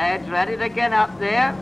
Lads ready to get up there?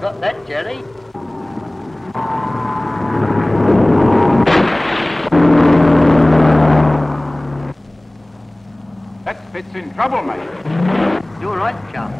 Got that, Jerry? That fits in trouble, mate. You all right, chum?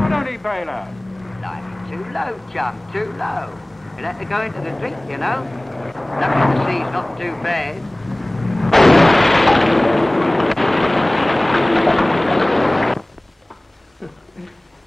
Why don't he bail out? Like, too low, chum, too low. You'll have to go into the drink, you know. Lucky the sea's not too bad.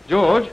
George?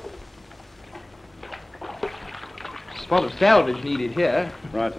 Spot of salvage needed here. Right.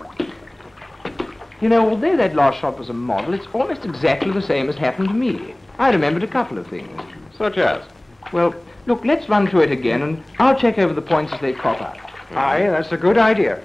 You know, although that last shot was a model, it's almost exactly the same as happened to me. I remembered a couple of things. Such as? Well, look, let's run through it again, and I'll check over the points as they crop up. Aye, that's a good idea.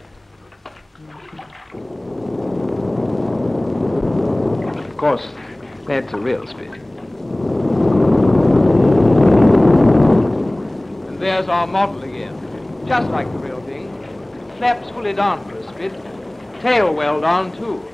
Of course, that's a real spit. And there's our model again. Just like the real thing. Flaps fully down for a spit. Tail well down, too.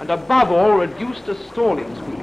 And above all, reduced to stalling speed.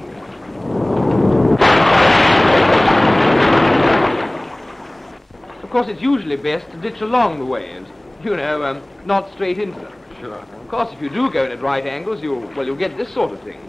Of course, it's usually best to ditch along the waves. You know, um, not straight into them. Sure. Of course, if you do go in at right angles, you'll, well, you'll get this sort of thing.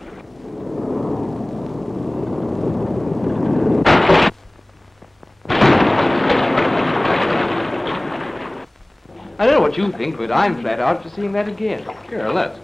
I don't know what you think, but I'm flat out for seeing that again. Here, let's.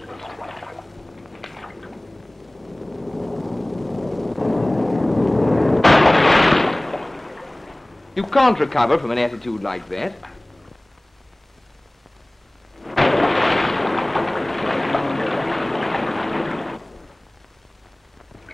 You can't recover from an attitude like that.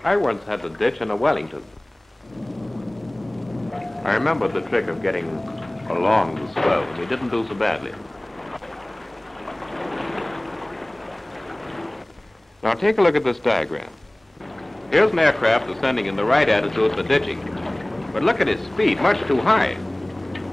I once had to ditch in a Wellington. I remember the trick of getting along the swell, we didn't do so badly. Now take a look at this diagram. Here's an aircraft ascending in the right attitude for ditching. But look at his speed, much too high.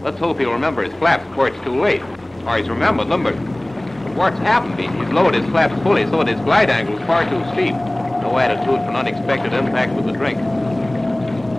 Let's hope he'll remember his flaps before it's too late. Or he's remembered them, but what's happened he's lowered his flaps fully so that his glide angle is far too steep. No attitude for an unexpected impact with the drink.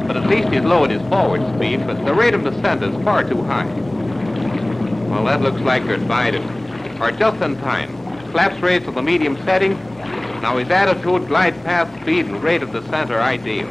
But at least he's lowered his forward speed, but the rate of descent is far too high. Well, that looks like divided. Or just in time. Flaps raised to the medium setting. Now his attitude, glide path speed, and rate of descent are ideal.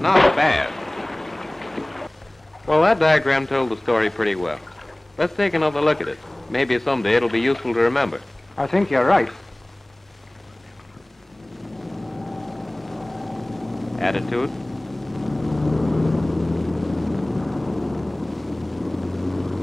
Not bad. Well, that diagram told the story pretty well. Let's take another look at it. Maybe someday it'll be useful to remember. I think you're right. Attitude.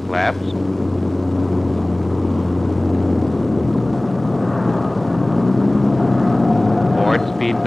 Flaps.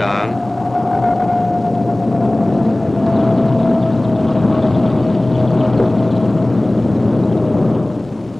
Down.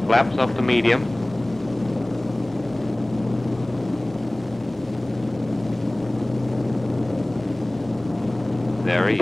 Flaps up to medium. There he is.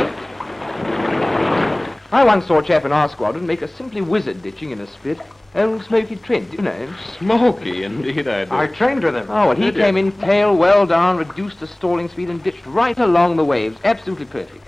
I once saw a chap in our squadron make a simply wizard ditching in a spit. Old Smoky Trent, you know. Smoky, indeed I do. I trained with him. Oh, and he Did you? came in tail well down, reduced the stalling speed, and ditched right along the waves. Absolutely perfect.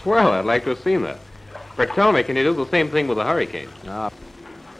Swell, I'd like to have seen that. But tell me, can you do the same thing with a hurricane? Ah.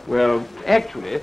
Well, actually,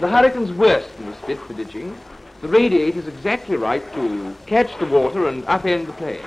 the hurricane's worse than the spit for ditching. The radiate is exactly right to catch the water and upend the plane.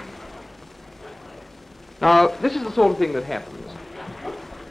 Now, this is the sort of thing that happens.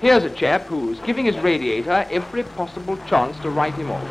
Here's a chap who's giving his radiator every possible chance to write him off.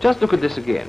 Just look at this again.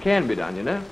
Can be done, you know.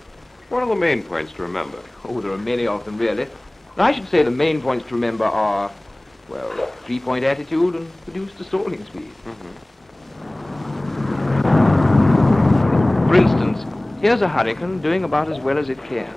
What are the main points to remember? Oh, there are many of them, really. But I should say the main points to remember are, well, three-point attitude and reduce the stalling speed. Mm-hmm. For instance, here's a hurricane doing about as well as it can.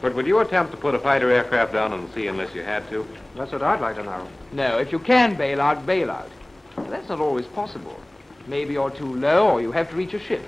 But would you attempt to put a fighter aircraft down on the sea unless you had to? That's what I'd like to know. No, if you can bail out, bail out. But that's not always possible. Maybe you're too low or you have to reach a ship.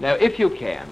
Now, if you can,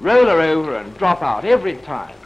roll her over and drop out every time.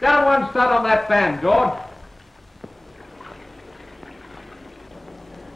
Down one stud on that fan, George.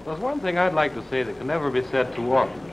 There's one thing I'd like to say that can never be said too often.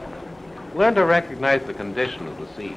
Learn to recognize the condition of the sea.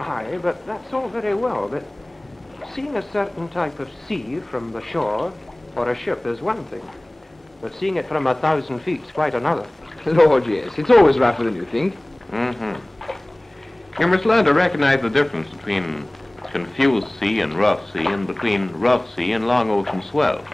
Aye, but that's all very well, but seeing a certain type of sea from the shore or a ship is one thing. But seeing it from a thousand feet is quite another. Lord, yes. It's always rougher than you think. Mm-hmm. You must learn to recognize the difference between confused sea and rough sea and between rough sea and long ocean swell.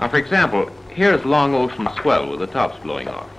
Now, for example, here's long ocean swell with the tops blowing off.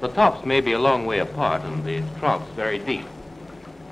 The tops may be a long way apart and the troughs very deep.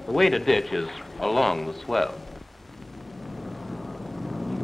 The way to ditch is along the swell.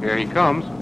Here he comes.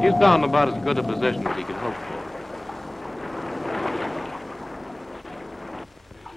He's down about as good a position as he can hope for.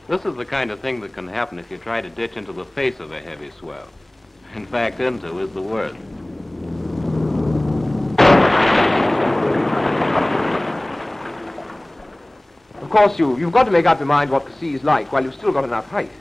This is the kind of thing that can happen if you try to ditch into the face of a heavy swell. In fact, into is the word. Of course, you, you've got to make up your mind what the sea is like while you've still got enough height.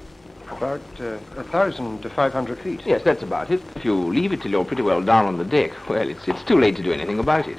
About uh, a thousand to five hundred feet. Yes, that's about it. If you leave it till you're pretty well down on the deck, well, it's, it's too late to do anything about it.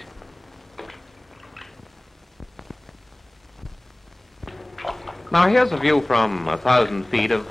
Now, here's a view from a thousand feet of,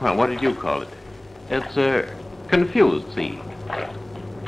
well, what did you call it? It's a confused sea.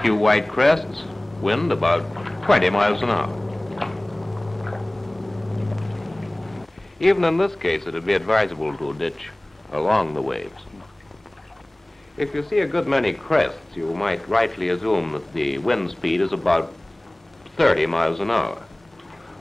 Few white crests, wind about 20 miles an hour. Even in this case, it would be advisable to ditch along the waves. If you see a good many crests, you might rightly assume that the wind speed is about 30 miles an hour.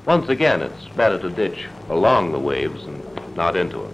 Once again, it's better to ditch along the waves and not into them.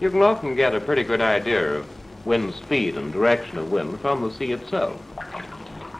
You can often get a pretty good idea of wind speed and direction of wind from the sea itself.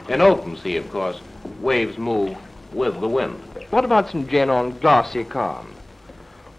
In open sea, of course, waves move with the wind. What about some gin on glassy calm?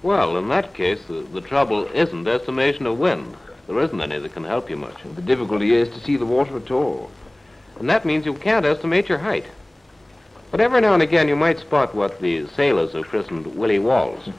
Well, in that case, the, the trouble isn't estimation of wind. There isn't any that can help you much. The difficulty is to see the water at all. And that means you can't estimate your height. But every now and again you might spot what the sailors have christened williwaws.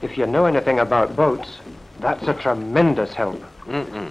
If you know anything about boats, that's a tremendous help. Mm-mm.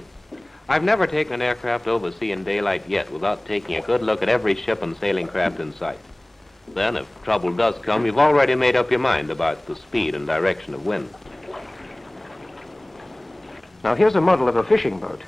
I've never taken an aircraft over sea in daylight yet without taking a good look at every ship and sailing craft in sight. Then, if trouble does come, you've already made up your mind about the speed and direction of wind. Now, here's a model of a fishing boat.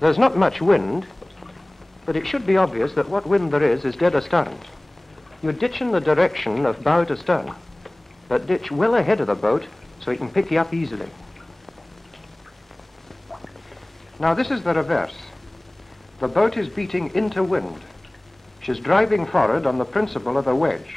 There's not much wind, but it should be obvious that what wind there is is dead astern. You ditch in the direction of bow to stern, but ditch well ahead of the boat so it can pick you up easily. Now, this is the reverse. The boat is beating into wind. She's driving forward on the principle of a wedge.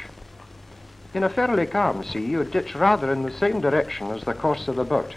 In a fairly calm sea, you ditch rather in the same direction as the course of the boat.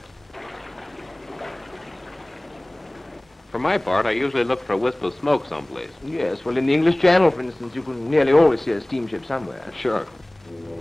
For my part, I usually look for a wisp of smoke someplace. Yes, well, in the English Channel, for instance, you can nearly always see a steamship somewhere. Sure.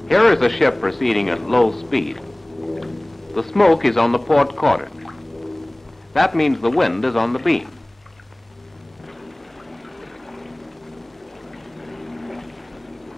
Here is a ship proceeding at low speed. The smoke is on the port quarter. That means the wind is on the beam.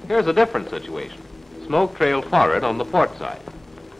Here's a different situation. Smoke trailed forward on the port side.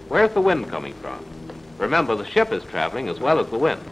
Where's the wind coming from? Remember, the ship is traveling as well as the wind.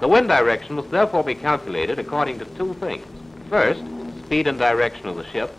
The wind direction must therefore be calculated according to two things. First, speed and direction of the ship.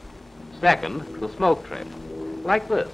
Second, the smoke trail. Like this.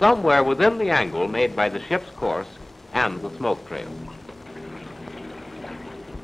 Somewhere within the angle made by the ship's course and the smoke trail.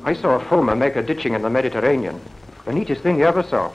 I saw a Fulmar make a ditching in the Mediterranean. The neatest thing you ever saw.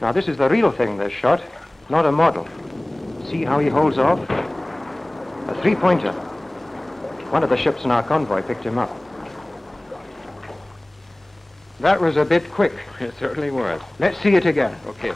Now, this is the real thing, this shot, not a model. See how he holds off? A three-pointer. One of the ships in our convoy picked him up. That was a bit quick. It certainly was. Let's see it again. Okay.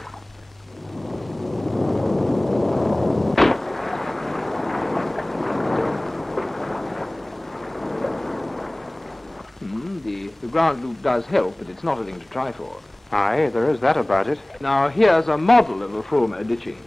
Hmm, the, the ground loop does help, but it's not a thing to try for. Aye, there is that about it. Now, here's a model of a Fulmar ditching.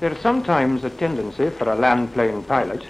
There's sometimes a tendency for a land plane pilot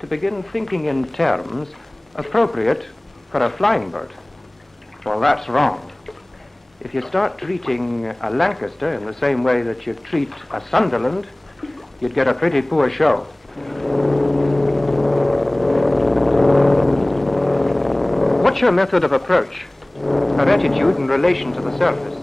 to begin thinking in terms appropriate for a flying boat. Well, that's wrong. If you start treating a Lancaster in the same way that you treat a Sunderland, you'd get a pretty poor show. What's your method of approach? Her attitude in relation to the surface?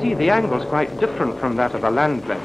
See, the angle's quite different from that of a land plane.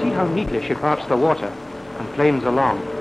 See how neatly she parts the water and planes along.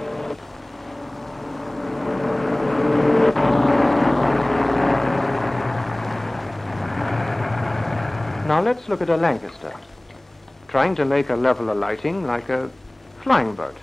Now let's look at a Lancaster, trying to make a level alighting like a flying boat.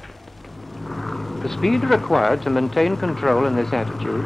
The speed required to maintain control in this attitude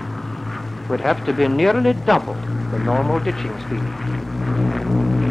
would have to be nearly double the normal ditching speed.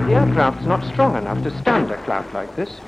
The aircraft's not strong enough to stand a cloud like this,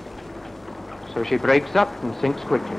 so she breaks up and sinks quickly.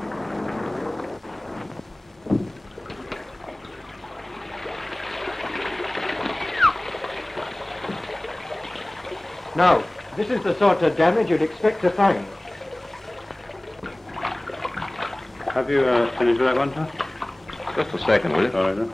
Now, this is the sort of damage you'd expect to find. Have you uh, finished with that one, sir? Just a second, will you? All right, then.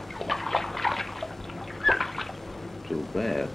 Too bad.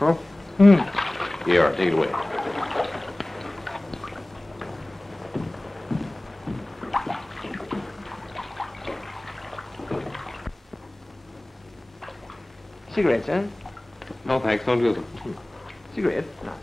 Oh? Here, take it away. Cigarettes, eh? No, thanks. Don't use them. Cigarette? No.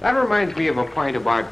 That reminds me of a point about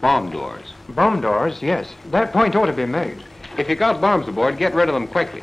bomb doors. Bomb doors, yes. That point ought to be made. If you got bombs aboard, get rid of them quickly.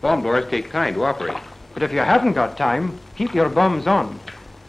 Bomb doors take time to operate. But if you haven't got time, keep your bombs on.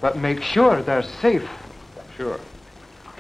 But make sure they're safe. Sure.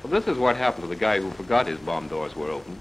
Well, this is what happened to the guy who forgot his bomb doors were open.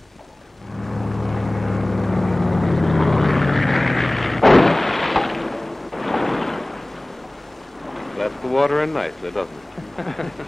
Lets the water in nicely, doesn't it?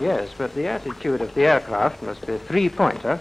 Yes, but the attitude of the aircraft must be three-pointer,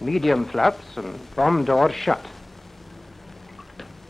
medium flaps, and bomb door shut.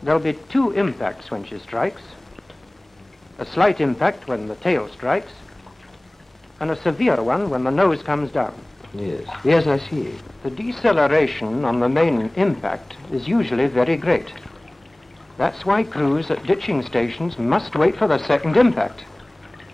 There'll be two impacts when she strikes. A slight impact when the tail strikes, and a severe one when the nose comes down. Yes. Yes, I see. The deceleration on the main impact is usually very great. That's why crews at ditching stations must wait for the second impact.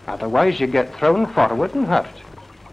Otherwise, you get thrown forward and hurt.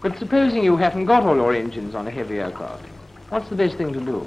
But supposing you haven't got all your engines on a heavy aircraft, what's the best thing to do?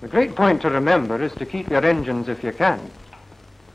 The great point to remember is to keep your engines if you can.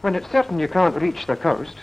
When it's certain you can't reach the coast,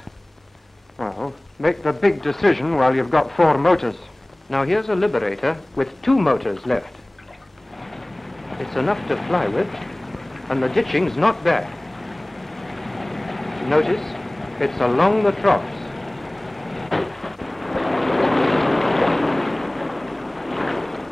well, make the big decision while you've got four motors. Now here's a Liberator with two motors left. It's enough to fly with, and the ditching's not bad. Notice, it's along the troughs.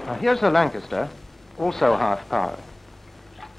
Now here's a Lancaster, also half power.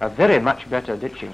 A very much better ditching.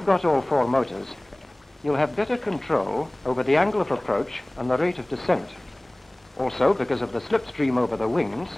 You've got all four motors, you'll have better control over the angle of approach and the rate of descent. Also, because of the slipstream over the wings,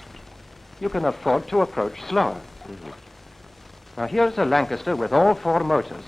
you can afford to approach slower. Mm-hmm. Now here's a Lancaster with all four motors.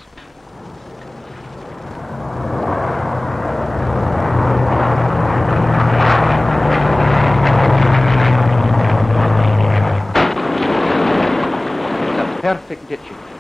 It's a perfect ditching.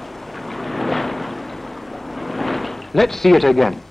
Let's see it again.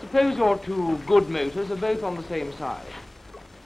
Suppose your two good motors are both on the same side.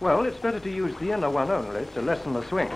Well, it's better to use the inner one only to lessen the swing.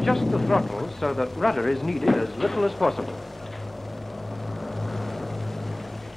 Adjust the throttle so that rudder is needed as little as possible.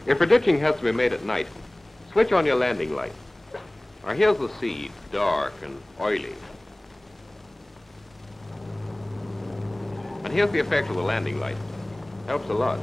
If a ditching has to be made at night, switch on your landing light. Now here's the sea, dark and oily. And here's the effect of the landing light. Helps a lot.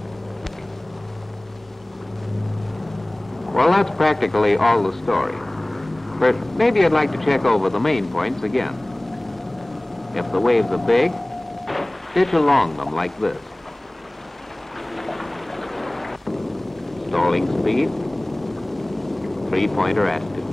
Well, that's practically all the story. But maybe I'd like to check over the main points again. If the waves are big, ditch along them like this. Stalling speed, three-pointer attitude.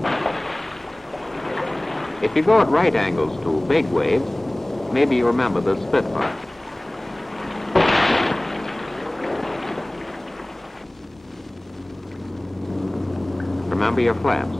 If you go at right angles to big waves, maybe you remember the Spitfire. Remember your flaps.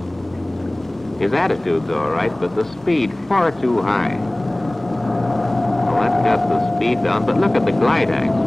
His attitude's all right, but the speed far too high. Let's get the speed down, but look at the glide angle.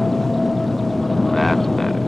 That's better.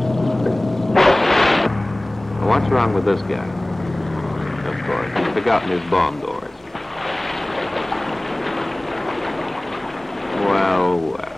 Well, what's wrong with this guy? Of course, he's forgotten his bomb doors. Well, well.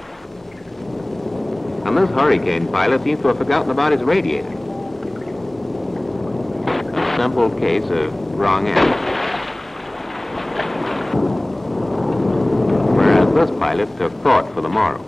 And this hurricane pilot seems to have forgotten about his radiator. A simple case of wrong answer. This pilot took thought for the morrow.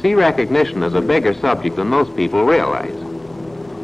Sea recognition is a bigger subject than most people realize.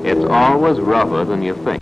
It's always rougher than you think.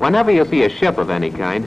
Whenever you see a ship of any kind,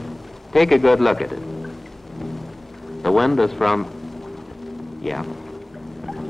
take a good look at it. The wind is from... Yeah.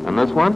And this one?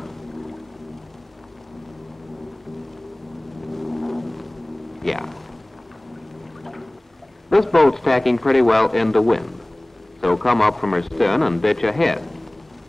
Yeah. This boat's tacking pretty well into wind. So come up from her stern and ditch ahead,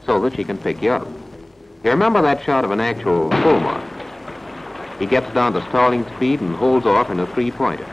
so that she can pick you up. You remember that shot of an actual full? He gets down to stalling speed and holds off in a three-pointer.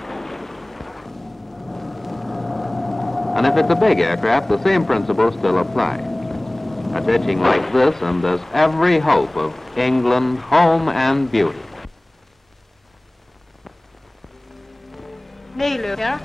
And if it's a big aircraft, the same principles still apply. A ditching like this, and there's every hope of England, home and beauty. Naylor here.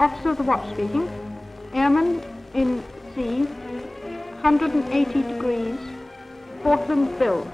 Officer of the watch speaking. Airman in C, 180 degrees, Portland Bill.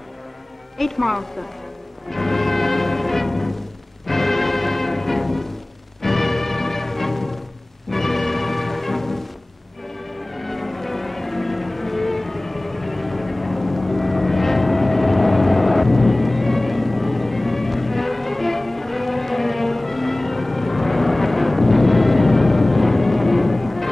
Eight miles, sir.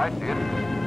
I see it.